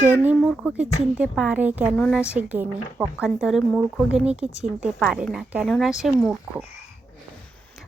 জ্ঞানী মূর্খকে চিনতে পারে, কেননা সে জ্ঞানী পক্ষান্তরে মূর্খ জ্ঞানীকে চিনতে পারে না, কেননা সে মূর্খ।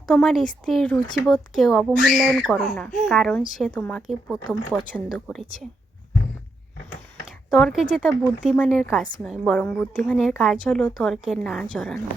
তোমার স্ত্রীর রুচিবোধকেও অবমূল্যায়ন করো না, কারণ সে তোমাকে প্রথম পছন্দ করেছে। তর্কে জেতা বুদ্ধিমানের কাজ নয়, বরং বুদ্ধিমানের কাজ হলো তর্কে না জড়ানো।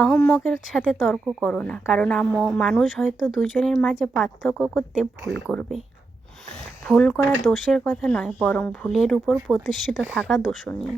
আহম্মকের সাথে তর্ক করো না, কারণ মানুষ হয়তো দুজনের মাঝে পার্থক্য করতে ভুল করবে। ভুল করা দোষের কথা নয়, বরং ভুলের উপর প্রতিষ্ঠিত থাকা দোষণীয়।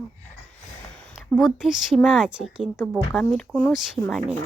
বুদ্ধির সীমা আছে, কিন্তু বোকামির কোনো সীমা নেই।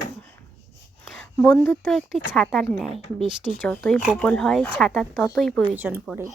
বন্ধুত্ব একটি ছাতার ন্যায়, বৃষ্টি যতই প্রবল হয় ছাতার ততই প্রয়োজন পড়ে।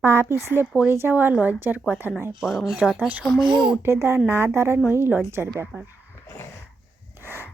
পা পিছলে পড়ে যাওয়া লজ্জার কথা নয়, বরং যথাসময়ে উঠে দা, না দাঁড়ানোই লজ্জার ব্যাপার।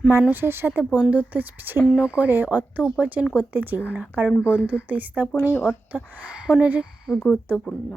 মানুষের সাথে বন্ধুত্ব ছিন্ন করে অর্থ উপার্জন করতে যেও না, কারণ বন্ধুত্ব স্থাপনেই অর্থাপনের গুরুত্বপূর্ণ।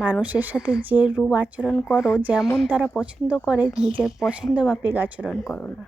মানুষের সাথে যে রূপ আচরণ করো, যেমন তারা পছন্দ করে, নিজের পছন্দ মাফিক আচরণ করো না।